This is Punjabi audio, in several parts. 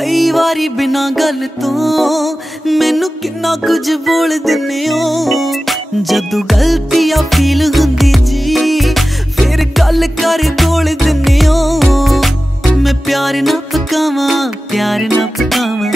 ਕਈ ਵਾਰੀ ਬਿਨਾਂ ਗੱਲ ਤੋਂ ਮੈਨੂੰ ਕਿੰਨਾ ਕੁਝ ਬੋਲ ਦਿੰਨੇ ਹੋ। ਜਦੋਂ ਗਲਤੀ ਆ ਫੀਲ ਹੁੰਦੀ ਜੀ, ਫਿਰ ਗੱਲ ਕਰ ਕੋਲ ਦਿੰਨੇ ਹੋ। ਮੈਂ ਪਿਆਰ ਨਾ ਪਕਾਵਾਂ, ਪਿਆਰ ਨਾ ਪਕਾਵਾਂ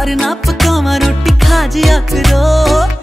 ਅਰ ਨਾ ਪਕਾਵਾਂ, ਰੋਟੀ ਖਾ ਜੀ ਆਖਰੋ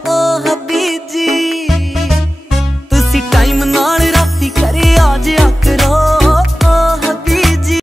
ਓ ਹਬੀਬ ਜੀ, ਤੁਸੀਂ ਟਾਈਮ ਨਾਲ ਰਾਤੀ ਕਰੇ ਆ ਜਿਆ